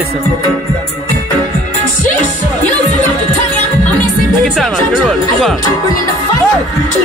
listen. Make it. You roll. Go on.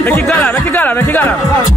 Make it gala, make it gala, make it gala.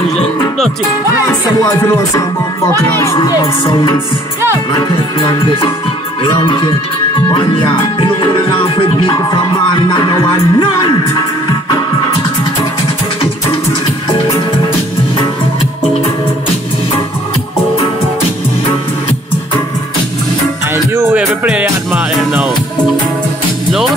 Gunja, nothing. Some boy if you this. The young kid. One year. You know I laugh with people from morning and now at night.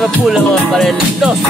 have a pull para el 12.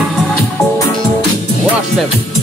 Watch them.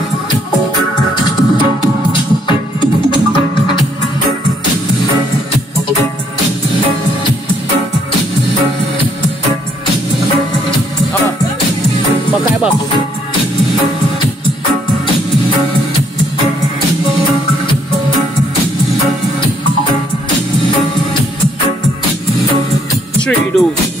Three dudes.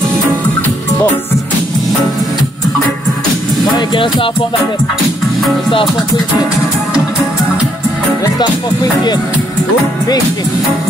Boss. Mike, can you start from that? Let's start from quick. Let's start from quick. Oop, big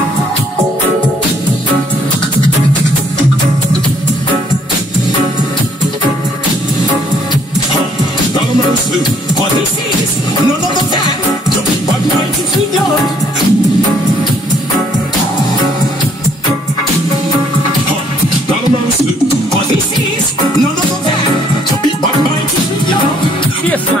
different.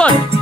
good.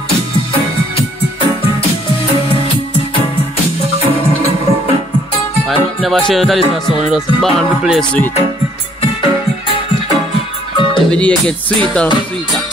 I don't never share that is not song. it was bound to play sweet. Every day gets sweeter and sweeter.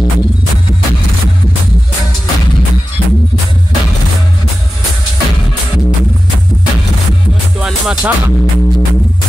One more.